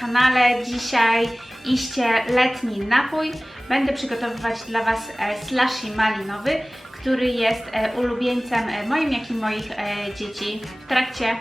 kanale. Dzisiaj iście letni napój. Będę przygotowywać dla Was e, slushy malinowy, który jest e, ulubieńcem e, moim, jak i moich dzieci w trakcie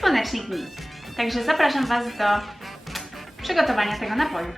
słonecznych dni. Także zapraszam Was do przygotowania tego napoju.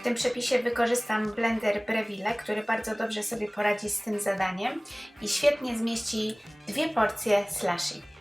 W tym przepisie wykorzystam blender Breville, który bardzo dobrze sobie poradzi z tym zadaniem i świetnie zmieści dwie porcje slushy.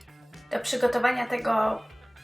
Do przygotowania tego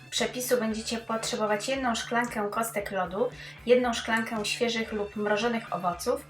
przepisu będziecie potrzebować jedną szklankę kostek lodu, jedną szklankę świeżych lub mrożonych owoców,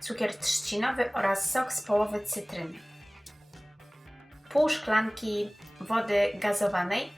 cukier trzcinowy oraz sok z połowy cytryny. Pół szklanki wody gazowanej.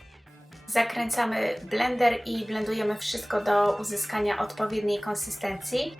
Zakręcamy blender i blendujemy wszystko do uzyskania odpowiedniej konsystencji.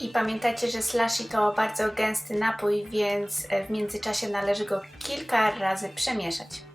I pamiętajcie, że slushy to bardzo gęsty napój, więc w międzyczasie należy go kilka razy przemieszać.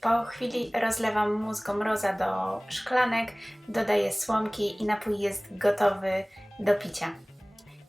Po chwili rozlewam mózgą mroza do szklanek, dodaję słomki i napój jest gotowy do picia.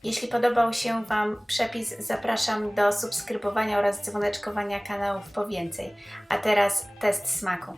Jeśli podobał się Wam przepis, zapraszam do subskrybowania oraz dzwoneczkowania kanałów po więcej. A teraz test smaku.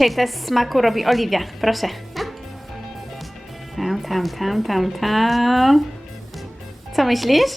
Dzisiaj test smaku robi Oliwia, proszę. Tam, tam, tam, tam, tam. Co myślisz?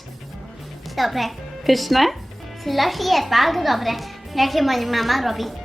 Dobre. Pyszne? Slushy jest bardzo dobre. Jakie moja mama robi.